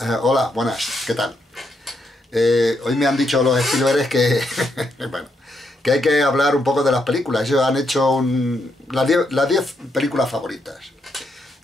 Eh, hola, buenas, ¿qué tal? Eh, hoy me han dicho los estileres que, bueno, que hay que hablar un poco de las películas. Ellos han hecho las 10 películas favoritas.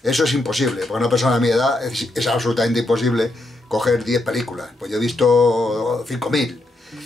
Eso es imposible, porque una persona de mi edad es, es absolutamente imposible coger 10 películas. Pues yo he visto 5.000.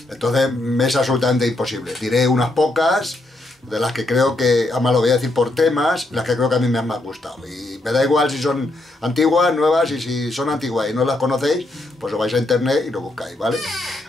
Entonces me es absolutamente imposible. Diré unas pocas de las que creo que, además lo voy a decir por temas, las que creo que a mí me han más gustado. Y me da igual si son antiguas, nuevas, y si son antiguas y no las conocéis, pues os vais a internet y lo buscáis, ¿vale?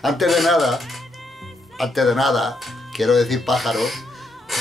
Antes de nada, antes de nada, quiero decir, pájaro,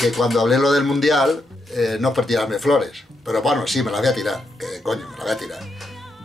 que cuando hablé lo del mundial, eh, no por tirarme flores. Pero bueno, sí, me las voy a tirar, que coño, me las voy a tirar.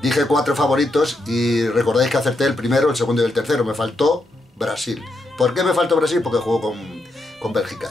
Dije cuatro favoritos y recordáis que acerté el primero, el segundo y el tercero. Me faltó Brasil. ¿Por qué me faltó Brasil? Porque jugó con, con Bélgica.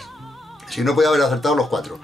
Si no, podía haber acertado los cuatro.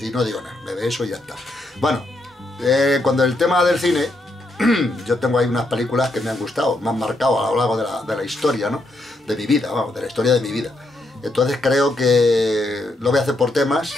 y no digo nada, me ve eso y ya está. Bueno, eh, cuando el tema del cine, yo tengo ahí unas películas que me han gustado, me han marcado a lo largo de la, de la historia, ¿no? De mi vida, vamos, de la historia de mi vida. Entonces creo que lo voy a hacer por temas.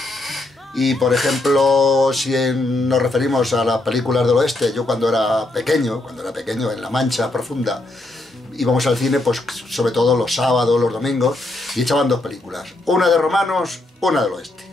Y por ejemplo, si nos referimos a las películas del oeste, yo cuando era pequeño, cuando era pequeño en La Mancha Profunda, íbamos al cine, pues sobre todo los sábados, los domingos, y echaban dos películas. Una de romanos, una del oeste.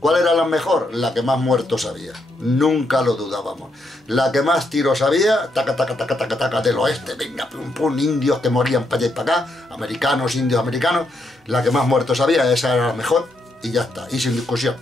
¿Cuál era la mejor? La que más muertos había. Nunca lo dudábamos. La que más tiros había, taca, taca, taca, taca, taca, del oeste. Venga, pum, pum, indios que morían para allá y para acá, americanos, indios, americanos. La que más muertos había, esa era la mejor, y ya está, y sin discusión.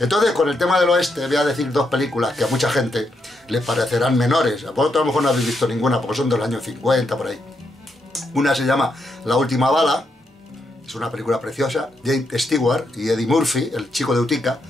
Entonces, con el tema del oeste, voy a decir dos películas que a mucha gente les parecerán menores. A vosotros a lo mejor no habéis visto ninguna, porque son del año 50, por ahí. Una se llama La última bala, es una película preciosa, James Stewart y Eddie Murphy, el chico de Utica.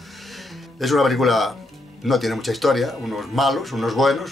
Es una película, no tiene mucha historia, unos malos, unos buenos,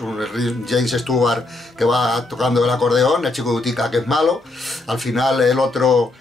James Stewart que va tocando el acordeón, el chico de Utica que es malo, al final el otro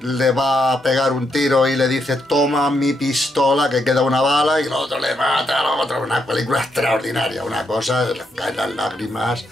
le va a pegar un tiro y le dice toma mi pistola que queda una bala y el otro le mata al otro, una película extraordinaria, una cosa, caen las lágrimas,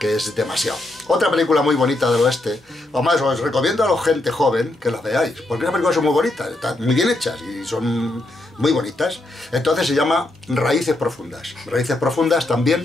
que es demasiado. Otra película muy bonita del oeste. Os recomiendo a la gente joven que las veáis, porque las películas son muy bonitas, están muy bien hechas y son muy bonitas. Entonces se llama Raíces Profundas. Raíces Profundas también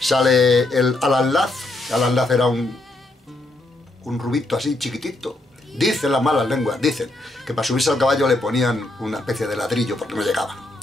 sale el Alan Laz. Alan Laz era un, un rubito así, chiquitito. Dicen las malas lenguas, dicen que para subirse al caballo le ponían una especie de ladrillo porque no llegaba.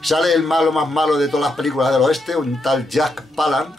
Sale el malo más malo de todas las películas del oeste, un tal Jack Palan,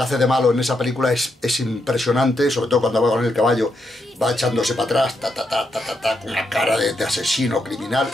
hace de malo en esa película es, es impresionante, sobre todo cuando va con el caballo, va echándose para atrás, ta, ta, ta, ta, ta, ta con una cara de, asesino criminal.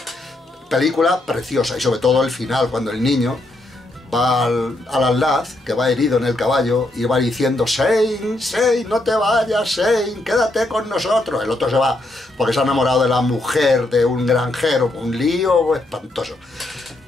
Película preciosa y sobre todo el final, cuando el niño va al, al que va herido en el caballo, y va diciendo, Sein, Sein, no te vayas, Sein, quédate con nosotros. El otro se va porque se ha enamorado de la mujer de un granjero, un lío espantoso.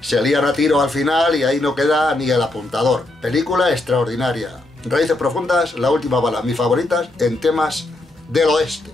Se lían a tiro al final y ahí no queda ni el apuntador. Película extraordinaria. Raíces profundas, la última bala, mis favoritas en temas del oeste.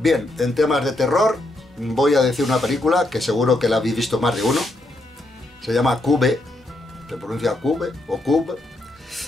Bien, en temas de terror, voy a decir una película que seguro que la habéis visto más de uno. Se llama Cube, se pronuncia Cube o Cube.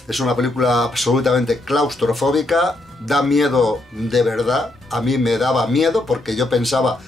Es una película absolutamente claustrofóbica, da miedo de verdad. A mí me daba miedo porque yo pensaba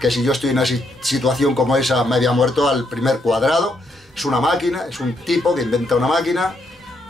que si yo estoy en una situación como esa me había muerto al primer cuadrado. Es una máquina, es un tipo que inventa una máquina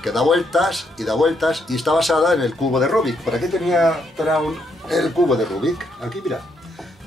que da vueltas y da vueltas y está basada en el cubo de Rubik. Por aquí tenía un, el cubo de Rubik. Aquí, mira.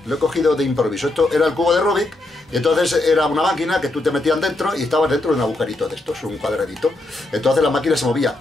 Lo he cogido de improviso. Esto era el cubo de Rubik y entonces era una máquina que tú te metías dentro y estabas dentro de un agujerito de estos, un cuadradito. Entonces la máquina se movía,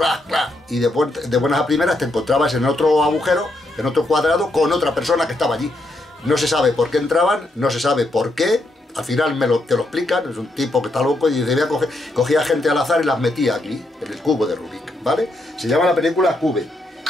y de, de buenas a primeras te encontrabas en otro agujero, en otro cuadrado, con otra persona que estaba allí. No se sabe por qué entraban, no se sabe por qué, al final te lo explican, es un tipo que está loco y dice, coger, cogía gente al azar y las metía aquí, en el cubo de Rubik, ¿vale? Se llama la película Cube,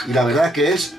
y la verdad es que es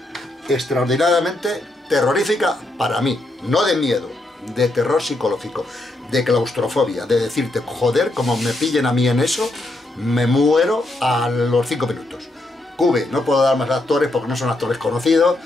extraordinariamente terrorífica para mí, no de miedo, de terror psicológico, de claustrofobia, de decirte, joder, como me pillen a mí en eso, me muero a los cinco minutos. Cube, no puedo dar más actores porque no son actores conocidos.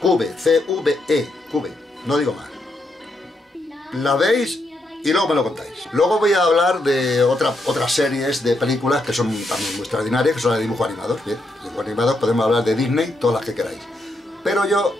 Cube, C-V-E, Cube, no digo más. La veis y luego me lo contáis. Luego voy a hablar de otra, otras series de películas que son también muy extraordinarias, que son de dibujos animados. Bien, dibujos animados podemos hablar de Disney, todas las que queráis. Pero yo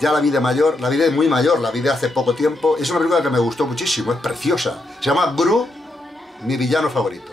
ya la vi de mayor, la vi de muy mayor, la vi de hace poco tiempo. Es una película que me gustó muchísimo, es preciosa. Se llama Gru, mi villano favorito.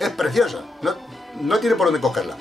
Es preciosa, no, no tiene por dónde cogerla.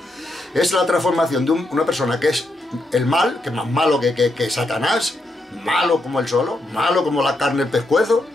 Es la transformación de una persona que es el mal, que es más malo que, que, Satanás, malo como el solo, malo como la carne el pescuezo.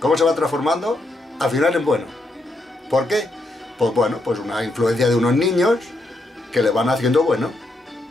¿Cómo se va transformando? Al final en bueno. ¿Por qué? Pues bueno, pues una influencia de unos niños que le van haciendo bueno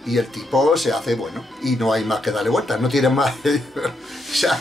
y el tipo se hace bueno y no hay más que darle vueltas, no tiene más. o sea,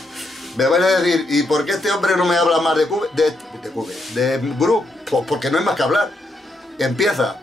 me van a decir, ¿y por qué este hombre no me habla más de Cube? De, Cube, de Gru, pues porque no hay más que hablar. Empieza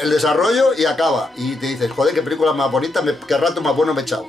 el desarrollo y acaba. Y te dices, joder, qué película más bonita, qué rato más bueno me he echado.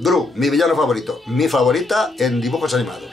Gru, mi villano favorito. Mi favorita en dibujos animados.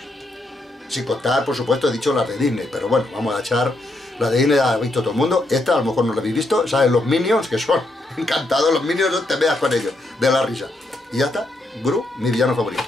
Sin contar, por supuesto, he dicho la de Disney, pero bueno, vamos a echar la de Disney, la ha visto todo el mundo. Esta a lo mejor no la habéis visto, ¿sabes? Los Minions, que son encantados, los Minions no te veas con ellos, de la risa. Y ya está, Gru, mi villano favorito.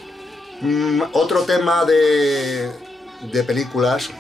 Mm, otro tema de, de películas,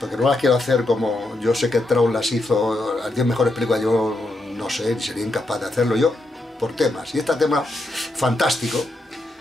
porque no las quiero hacer como yo sé que Traun las hizo, las 10 mejores películas, yo no sé, sería incapaz de hacerlo yo, por temas. Y este tema fantástico,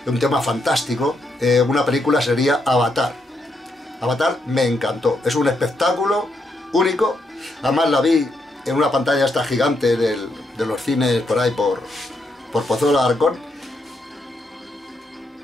un tema fantástico, eh, una película sería Avatar. Avatar me encantó, es un espectáculo único, además la vi en una pantalla esta gigante de los cines por ahí, por, por Pozuelo Arcón,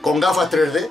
con gafas 3D,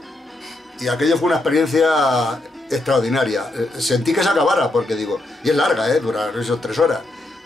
y aquello fue una experiencia extraordinaria. Eh, sentí que se acabara, porque digo, y es larga, ¿eh? Dura esos tres horas,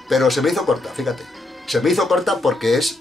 pero se me hizo corta, fíjate. Se me hizo corta porque es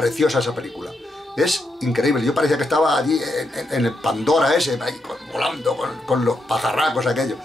preciosa esa película. Es increíble. Yo parecía que estaba allí en, el Pandora ese, ahí volando con, con los pajarracos aquello.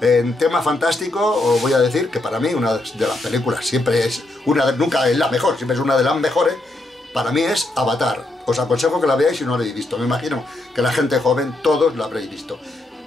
En tema fantástico, os voy a decir que para mí una de las películas siempre es, una nunca es la mejor, siempre es una de las mejores, para mí es Avatar. Os aconsejo que la veáis si no la habéis visto. Me imagino que la gente joven, todos la habréis visto.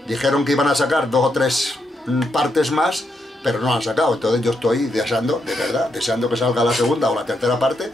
Dijeron que iban a sacar dos o tres mm, partes más, pero no han sacado. Entonces yo estoy deseando, de verdad, deseando que salga la segunda o la tercera parte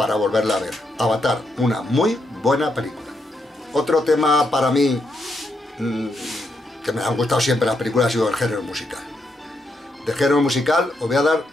para volverla a ver. Avatar, una muy buena película. Otro tema para mí mm, que me han gustado siempre las películas ha sido el género musical. De género musical os voy a dar,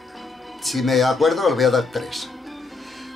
si me acuerdo, os voy a dar tres.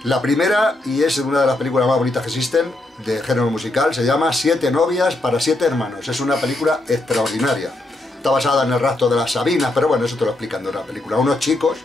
La primera, y es una de las películas más bonitas que existen, de género musical, se llama Siete novias para siete hermanos. Es una película extraordinaria. Está basada en el rastro de las Sabinas, pero bueno, eso te lo explicando en la película. Unos chicos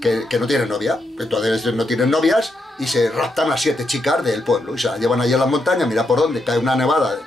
que, no tienen novia, entonces no tienen novias y se raptan a siete chicas del pueblo y se las llevan allí a las montañas, mira por dónde cae una nevada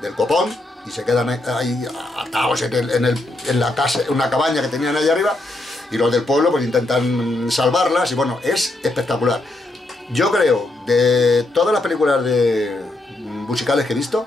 del copón y se quedan ahí atados en, la casa, una cabaña que tenían allá arriba. Y los del pueblo pues intentan salvarlas y bueno, es espectacular. Yo creo, de todas las películas de musicales que he visto,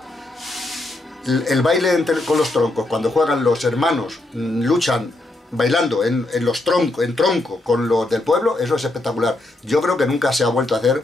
el, baile con los troncos, cuando juegan los hermanos, mm, luchan bailando en, los troncos, en tronco con los del pueblo, eso es espectacular. Yo creo que nunca se ha vuelto a hacer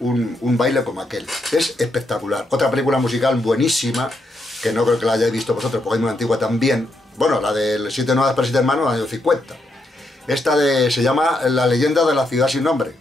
un, un baile como aquel. Es espectacular. Otra película musical buenísima que no creo que la hayáis visto vosotros, porque es muy antigua también. Bueno, la del Siete Nuevas para Siete Hermanos, años 50. Esta de, se llama La leyenda de la ciudad sin nombre.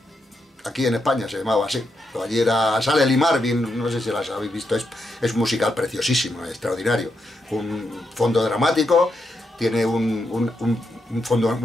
Aquí en España se llamaba así. Allí era, sale Lee Marvin, no sé si las habéis visto, es, es musical preciosísimo, extraordinario. Un fondo dramático, tiene un, un, fondo,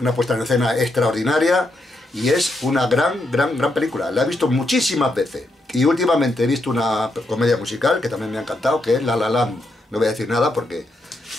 una puesta en escena extraordinaria y es una gran, gran, gran película. La he visto muchísimas veces. Y últimamente he visto una comedia musical que también me ha encantado, que es La La Land. No voy a decir nada porque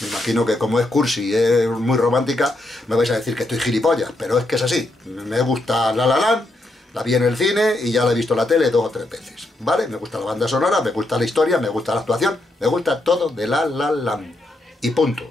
me imagino que como es cursi y es muy romántica, me vais a decir que estoy gilipollas, pero es que es así. Me gusta La La Land, la vi en el cine y ya la he visto en la tele dos o tres veces. ¿Vale? Me gusta la banda sonora, me gusta la historia, me gusta la actuación, me gusta todo de La La Land. Y punto.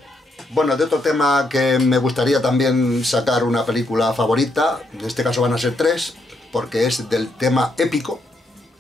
Bueno, de otro tema que me gustaría también sacar una película favorita, en este caso van a ser tres, porque es del tema épico,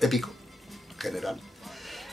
épico, general.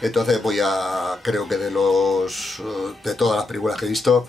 Entonces voy a, creo que de los, de todas las películas que he visto,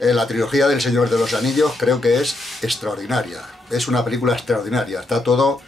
eh, la trilogía del Señor de los Anillos creo que es extraordinaria. Es una película extraordinaria. Está todo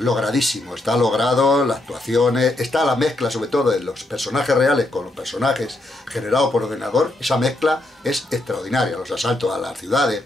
logradísimo, está logrado, las actuaciones, está la mezcla sobre todo de los personajes reales con los personajes generados por ordenador, esa mezcla es extraordinaria, los asaltos a las ciudades.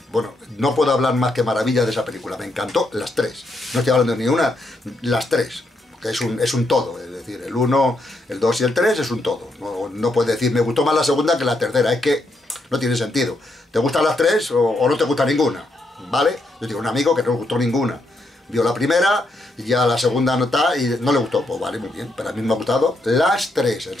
Bueno, no puedo hablar más que maravillas de esa película, me encantó las tres, no estoy hablando de ni una, las tres, que es un, es un todo, es decir, el 1, el 2 y el 3 es un todo, no, no puedes decir me gustó más la segunda que la tercera, es que no tiene sentido, ¿te gustan las tres o, no te gusta ninguna? ¿Vale? Yo tengo un amigo que no le gustó ninguna, vio la primera, ya la segunda nota y no le gustó. Pues vale, muy bien, pero a mí me ha gustado las tres. El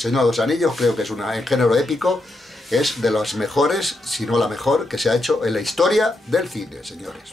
Señor de los Anillos creo que es una, en género épico es de los mejores, si no la mejor, que se ha hecho en la historia del cine, señores.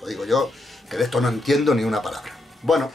Lo digo yo, que de esto no entiendo ni una palabra. Bueno,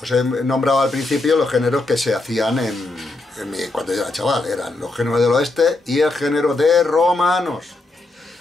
os he nombrado al principio los géneros que se hacían en, cuando yo era chaval. Eran los géneros del oeste y el género de romanos.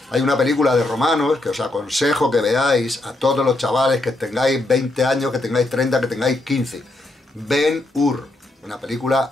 Hay una película de romanos que os aconsejo que veáis a todos los chavales que tengáis 20 años, que tengáis 30, que tengáis 15. Ben Hur, una película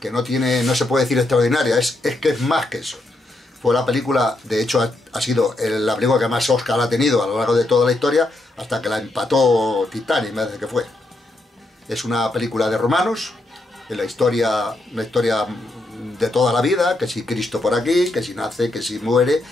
que no tiene, no se puede decir extraordinaria, es, es que es más que eso. Fue la película, de hecho ha, sido la película que más Oscar ha tenido a lo largo de toda la historia, hasta que la empató Titanic, me parece que fue. Es una película de romanos, en la historia, una historia de toda la vida, que si Cristo por aquí, que si nace, que si muere.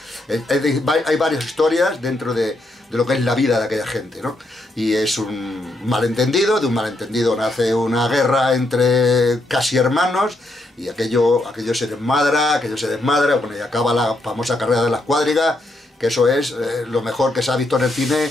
Hay varias historias dentro de, lo que es la vida de aquella gente, ¿no? Y es un malentendido, de un malentendido nace una guerra entre casi hermanos y aquello, aquello se desmadra, aquello se desmadra, bueno, y acaba la famosa carrera de las cuadrigas, que eso es eh, lo mejor que se ha visto en el cine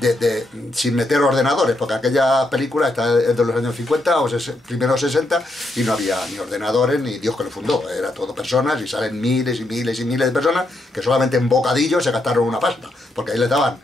de, sin meter ordenadores, porque aquella película está de los años 50 o primero 60 y no había ni ordenadores ni Dios que lo fundó, era todo personas y salen miles y miles y miles de personas que solamente en bocadillos se gastaron una pasta, porque ahí les daban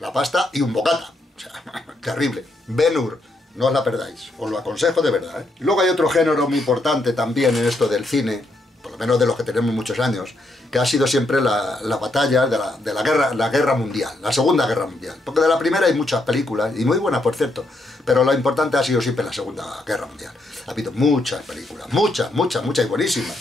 la pasta y un bocata, o sea, terrible. Benur, no os la perdáis, os lo aconsejo de verdad. ¿eh? Luego hay otro género muy importante también en esto del cine, por lo menos de los que tenemos muchos años, que ha sido siempre la, batalla de, la, guerra, la guerra mundial, la segunda guerra mundial. Porque de la primera hay muchas películas, y muy buenas por cierto, pero lo importante ha sido siempre la segunda guerra mundial. Ha habido muchas películas, muchas, muchas, muchas y buenísimas.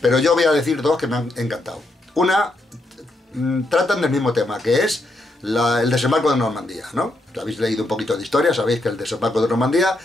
Pero yo voy a decir dos que me han encantado. Una, mm, tratan del mismo tema, que es el desembarco de Normandía, ¿no? Habéis leído un poquito de historia, sabéis que el desembarco de Normandía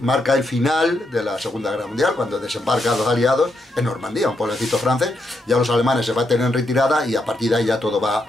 marca el final de la Segunda Guerra Mundial, cuando desembarcan los aliados en Normandía, un pueblecito francés, ya los alemanes se van a tener en retirada y a partir de ahí ya todo va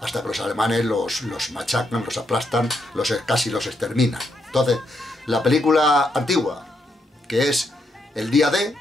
hasta que los alemanes los, los machacan, los aplastan, los, casi los exterminan. Entonces, la película antigua, que es El Día D,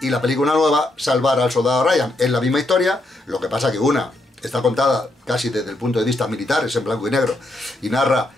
y la película nueva, Salvar al Soldado Ryan, es la misma historia, lo que pasa que una está contada casi desde el punto de vista militar, es en blanco y negro, y narra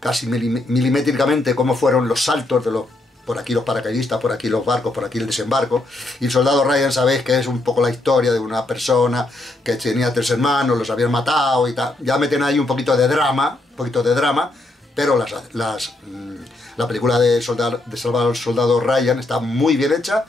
casi milimétricamente cómo fueron los saltos de los por aquí los paracaidistas, por aquí los barcos, por aquí el desembarco. Y el soldado Ryan, sabéis que es un poco la historia de una persona que tenía tres hermanos, los habían matado y tal. Ya meten ahí un poquito de drama, un poquito de drama, pero las, mm, la película de, soldado, de Salvar al Soldado Ryan está muy bien hecha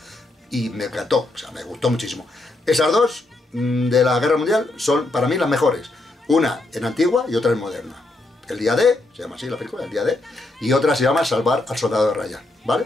y me encantó, o sea, me gustó muchísimo. Esas dos de la Guerra Mundial son para mí las mejores. Una en antigua y otra en moderna. El día D, se llama así la película, el día D, y otra se llama Salvar al Soldado de Ryan, ¿vale?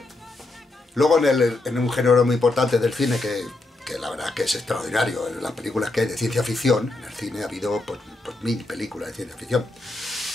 Luego en, un género muy importante del cine que, la verdad que es extraordinario, en las películas que hay de ciencia ficción, en el cine ha habido pues, pues, mil películas de ciencia ficción.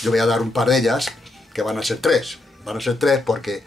Yo voy a dar un par de ellas, que van a ser tres. Van a ser tres porque,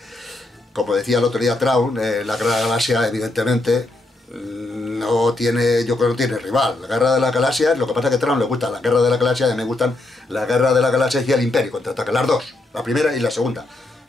como decía el otro día Traun, eh, la Gran Galaxia evidentemente no tiene, yo creo que no tiene rival. La guerra de la galaxia, lo que pasa es que a Trump le gusta la guerra de la galaxia y me gustan la guerra de la galaxia y el imperio, contraataca las dos, la primera y la segunda.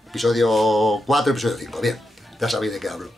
Episodio 4, episodio 5, bien, ya sabéis de qué hablo.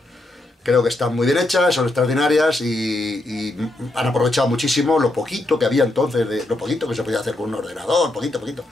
Creo que están muy bien hechas, son extraordinarias y, han aprovechado muchísimo lo poquito que había entonces, de, lo poquito que se podía hacer con un ordenador, poquito, poquito.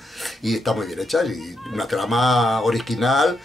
Y están muy bien y una trama original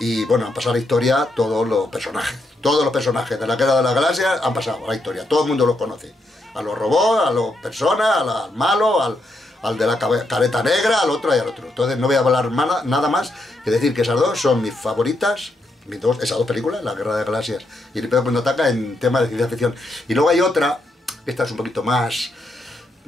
y bueno, han pasado la historia todos los personajes. Todos los personajes de la Guerra de la Galaxia han pasado la historia. Todo el mundo los conoce. A los robots, a las personas, al, malo, al, al, de la careta negra, al otro y al otro. Entonces no voy a hablar nada más que decir que esas dos son mis favoritas. Mis dos, esas dos películas, La Guerra de las Galaxias y El Imperio Contraataca en temas de ciencia ficción. Y luego hay otra, esta es un poquito más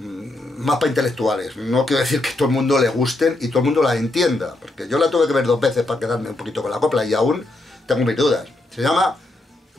más para intelectuales. No quiero decir que todo el mundo le gusten y todo el mundo la entienda, porque yo la tuve que ver dos veces para quedarme un poquito con la copla y aún tengo mis dudas. Se llama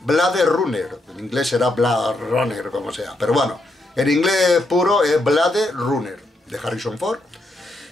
Blade Runner, en inglés será Blade Runner, como sea, pero bueno, en inglés puro es Blade Runner, de Harrison Ford,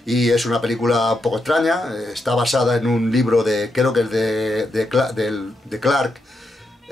y es una película un poco extraña, está basada en un libro de, creo que es de, de, de Clark,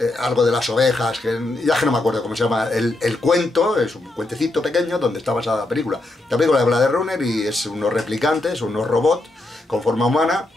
eh, algo de las ovejas, que ya que no me acuerdo cómo se llama, el, cuento, es un cuentecito pequeño donde está basada la película. La película de Runner y es unos replicantes, unos robots con forma humana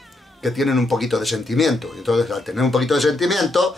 que tienen un poquito de sentimiento. Entonces al tener un poquito de sentimiento,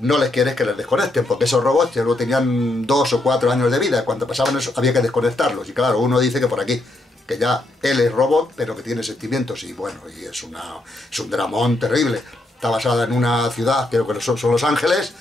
no les quieres que les desconecten, porque esos robots ya tenían dos o cuatro años de vida, cuando pasaban eso había que desconectarlos. Y claro, uno dice que por aquí, que ya él es robot, pero que tiene sentimientos, y bueno, y es, una, es un dramón terrible está basada en una ciudad, creo que son, Los Ángeles,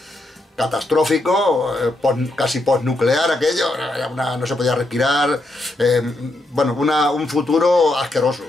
catastrófico, eh, casi postnuclear aquello, no se podía respirar, eh, bueno, un futuro asqueroso,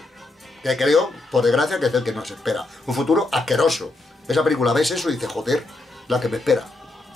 que creo, por desgracia, que es el que nos espera, un futuro asqueroso. Esa película ves eso y dices, joder, la que me espera,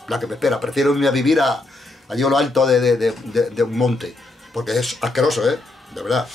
la que me espera, prefiero irme a vivir a, allí a lo alto de, de un monte, porque es asqueroso, ¿eh? De verdad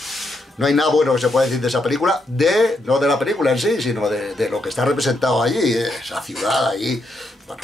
no hay nada bueno que se pueda decir de esa película, de no de la película en sí, sino de, lo que está representado allí, esa ciudad allí.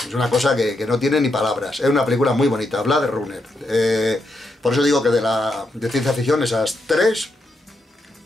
es una cosa que, no tiene ni palabras. Es una película muy bonita, habla de Runner. Eh, por eso digo que de, la, de ciencia ficción, esas tres,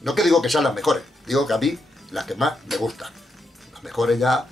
no que digo que sean las mejores, digo que a mí las que más me gustan. Las mejores ya,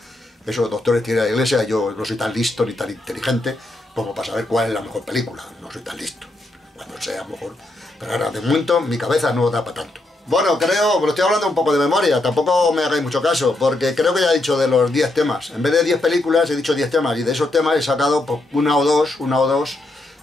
esos doctores tienen la iglesia, yo no soy tan listo ni tan inteligente como para saber cuál es la mejor película. No soy tan listo. Cuando sea mejor pero ahora, de momento, mi cabeza no da para tanto. Bueno, creo, lo estoy hablando un poco de memoria, tampoco me hagáis mucho caso, porque creo que ya he dicho de los 10 temas. En vez de 10 películas, he dicho 10 temas, y de esos temas he sacado pues, una o dos, una o dos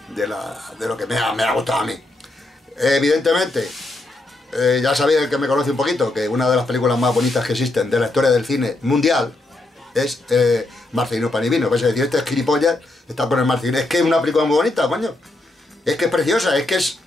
de, la, de lo que me ha, me ha gustado a mí. Evidentemente, eh, ya sabéis el que me conoce un poquito, que una de las películas más bonitas que existen de la historia del cine mundial es eh, Marcelino Panivino. Vais a decir, este es gilipollas, está con el Marcelino. Es que es una película muy bonita, coño. Es que es preciosa, es que es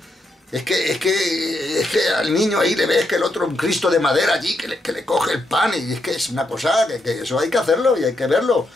es que, es que, es que al niño ahí le ves que el otro un Cristo de madera allí que le, que le coge el pan y es que es una cosa que, eso hay que hacerlo y hay que verlo.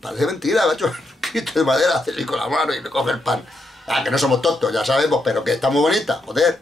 Parece mentira, un Cristo de madera, hace con la mano y le coge el pan. Ah, que no somos tontos, ya sabemos, pero que está muy bonita, joder.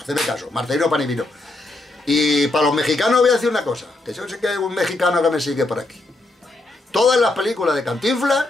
Hacedme caso, Marcelino Pan y Vino. Y para los mexicanos voy a decir una cosa, que yo sé que hay un mexicano que me sigue por aquí. Todas las películas de Cantinflas,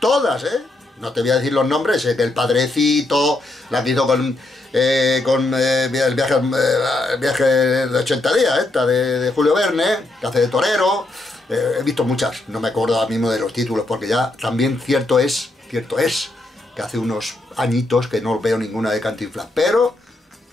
todas, ¿eh? No te voy a decir los nombres, sé que el padrecito, la que con eh, con eh, el, viaje, eh, viaje de 80 días, esta de, Julio Verne, que hace de torero. he visto muchas, no me acuerdo ahora mismo de los títulos, porque ya también cierto es, cierto es, que hace unos añitos que no veo ninguna de Cantinflas. Pero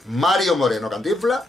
Mario Moreno Cantinflas,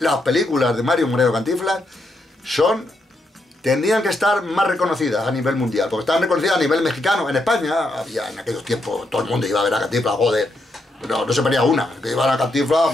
las películas de Mario Moreno Cantinflas son tendrían que estar más reconocidas a nivel mundial, porque estaban reconocidas a nivel mexicano. En España en aquellos tiempos todo el mundo iba a ver a Cantinflas, joder no, no se ponía una, que iba a la cantinfla,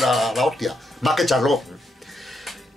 la, la hostia, más que Charlot.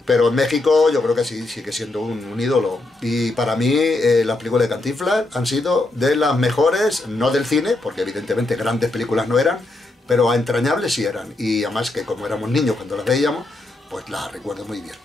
Pero en México yo creo que sí, sigue siendo un, ídolo. Y para mí eh, las películas de Cantinflas han sido de las mejores, no del cine, porque evidentemente grandes películas no eran, pero entrañables sí eran. Y además que como éramos niños cuando las veíamos, pues las recuerdo muy bien.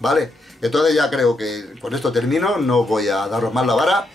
¿Vale? Entonces ya creo que con esto termino, no voy a daros más la vara.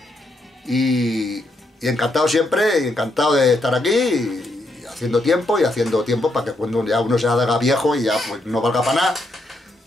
Y, y encantado siempre, encantado de estar aquí haciendo tiempo y haciendo tiempo para que cuando ya uno se haga viejo y ya pues, no valga para nada,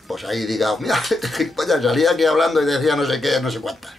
pues ahí diga, mira, ya salía aquí hablando y decía no sé qué, no sé cuántas.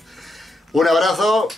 Un abrazo,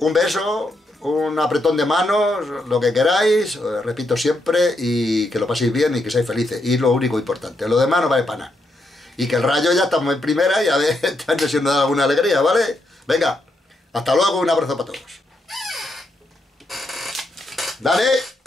un beso, un apretón de manos, lo que queráis, repito siempre, y que lo paséis bien y que seáis felices. Y lo único importante, lo demás no vale para nada. Y que el rayo ya estamos en primera y a ver, si nos da alguna alegría, ¿vale? Venga, hasta luego, un abrazo para todos. Dale.